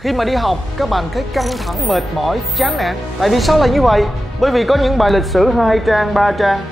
khi mà đi học, các bạn thấy căng thẳng, mệt mỏi, chán nản. Tại vì sao lại như vậy? Bởi vì có những bài lịch sử hai trang, ba trang,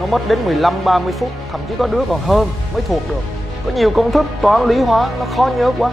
nó mất đến 15 30 phút, thậm chí có đứa còn hơn mới thuộc được. Có nhiều công thức toán lý hóa, nó khó nhớ quá.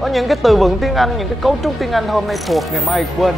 Có những cái từ vựng tiếng Anh, những cái cấu trúc tiếng Anh hôm nay thuộc ngày mai quên.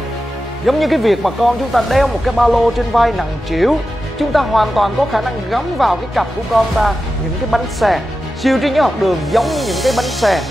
Giống như cái việc mà con chúng ta đeo một cái ba lô trên vai nặng trĩu, chúng ta hoàn toàn có khả năng gắm vào cái cặp của con ta, những cái bánh xe siêu trí nhớ học đường giống như những cái bánh xe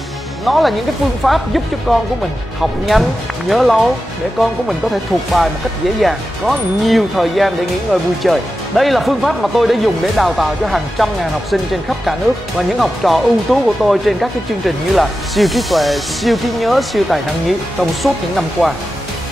nó là những cái phương pháp giúp cho con của mình học nhanh nhớ lâu để con của mình có thể thuộc bài một cách dễ dàng có nhiều thời gian để nghỉ ngơi vui chơi. Đây là phương pháp mà tôi đã dùng để đào tạo cho hàng trăm ngàn học sinh trên khắp cả nước và những học trò ưu tú của tôi trên các cái chương trình như là siêu trí tuệ siêu trí nhớ siêu tài năng nghĩ trong suốt những năm qua.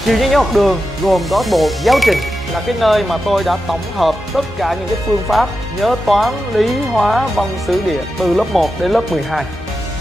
Siêu trí nhớ học đường gồm có bộ giáo trình là cái nơi mà tôi đã tổng hợp tất cả những cái phương pháp nhớ toán, lý, hóa, văn, sử địa từ lớp 1 đến lớp 12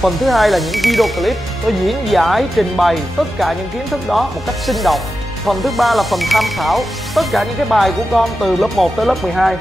Phần thứ hai là những video clip tôi diễn giải, trình bày tất cả những kiến thức đó một cách sinh động. Phần thứ ba là phần tham khảo tất cả những cái bài của con từ lớp 1 tới lớp 12.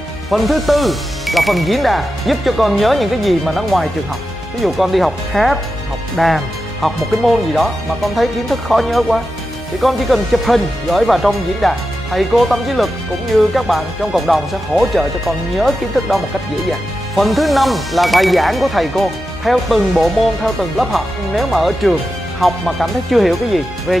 Phần thứ tư là phần diễn đàn giúp cho con nhớ những cái gì mà nó ngoài trường học. Ví dụ con đi học hát, học đàn, học một cái môn gì đó mà con thấy kiến thức khó nhớ quá thì con chỉ cần chụp hình gửi vào trong diễn đàn thầy cô tâm trí lực cũng như các bạn trong cộng đồng sẽ hỗ trợ cho con nhớ kiến thức đó một cách dễ dàng phần thứ năm là bài giảng của thầy cô theo từng bộ môn, theo từng lớp học, nếu mà ở trường học mà cảm thấy chưa hiểu cái gì, về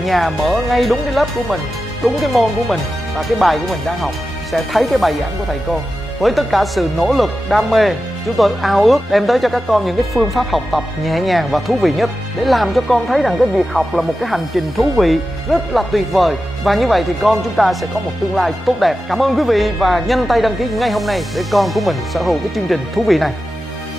nhà mở ngay đúng cái lớp của mình, đúng cái môn của mình và cái bài của mình đang học, sẽ thấy cái bài giảng của thầy cô. Với tất cả sự nỗ lực, đam mê, chúng tôi ao ước đem tới cho các con những cái phương pháp học tập nhẹ nhàng và thú vị nhất để làm cho con thấy rằng cái việc học là một cái hành trình thú vị, rất là tuyệt vời. Và như vậy thì con chúng ta sẽ có một tương lai tốt đẹp. Cảm ơn quý vị và nhanh tay đăng ký ngay hôm nay để con của mình sở hữu cái chương trình thú vị này.